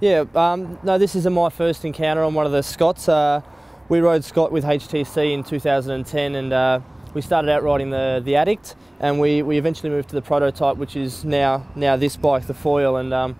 Yeah, um, no, this is my first encounter on one of the Scotts. Uh, we rode Scott with HTC in 2010 and uh, we started out riding the, the Addict and we, we eventually moved to the prototype which is now now this bike, the Foil and um,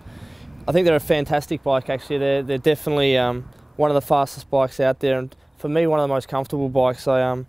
I think they're a fantastic bike actually. They're, they're definitely um, one of the fastest bikes out there and for me one of the most comfortable bikes. I, um,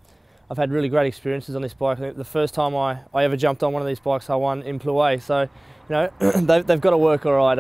I've had really great experiences on this bike. The first time I, I ever jumped on one of these bikes I won in Plouay so you know they've, they've got to work all right.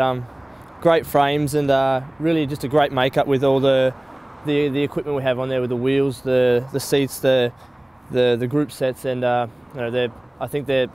Great frames and uh, really just a great makeup with all the, the the equipment we have on there with the wheels, the the seats, the the, the group sets, and uh, you know they're I think they're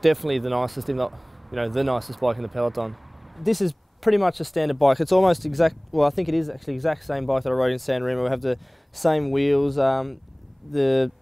definitely the nicest, if not you know the nicest bike in the peloton. This is pretty much a standard bike. It's almost exact. Well, I think it is actually exact same bike that I rode in San Remo. We have the same wheels. Um, the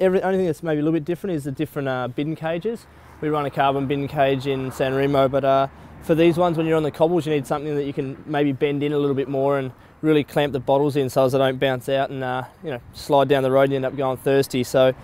every only thing that's maybe a little bit different is the different uh, bin cages. We run a carbon bin cage in San Remo, but uh, for these ones, when you're on the cobbles, you need something that you can maybe bend in a little bit more and really clamp the bottles in so as they don't bounce out and uh, you know slide down the road and you end up going thirsty. So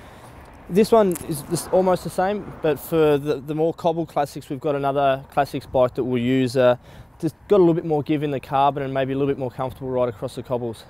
this one is almost the same, but for the, the more cobble classics, we've got another classics bike that we'll use. Uh, just got a little bit more give in the carbon and maybe a little bit more comfortable ride across the cobbles.